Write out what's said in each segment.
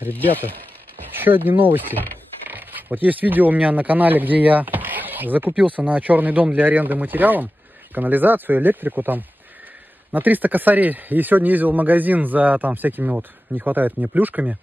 Ребята, еще одни новости. Вот есть видео у меня на канале, где я закупился на черный дом для аренды материалом, канализацию, электрику там, на 300 косарей. И сегодня ездил в магазин за там всякими вот, не хватает мне плюшками.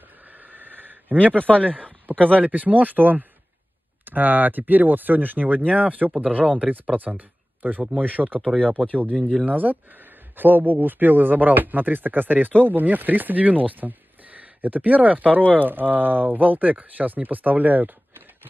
И мне прислали, показали письмо, что а, теперь вот с сегодняшнего дня все подорожало на 30%. То есть вот мой счет, который я оплатил две недели назад, слава богу, успел и забрал на 300 косарей, стоил бы мне в 390. Это первое. Второе, а, Валтек сейчас не поставляют,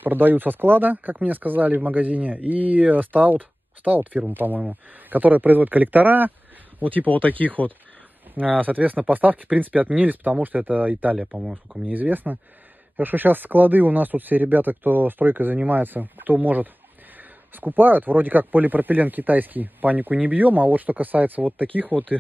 продают со склада, как мне сказали в магазине. И Стаут, Стаут фирма, по-моему, которая производит коллектора, вот типа вот таких вот. А, соответственно, поставки, в принципе, отменились, потому что это Италия, по-моему, сколько мне известно. Так что сейчас склады у нас тут все ребята, кто стройкой занимается, кто может, скупают. Вроде как полипропилен китайский, панику не бьем. А вот что касается вот таких вот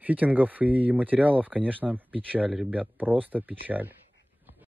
фитингов и материалов, конечно, печаль, ребят, просто печаль.